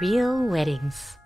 Real Weddings.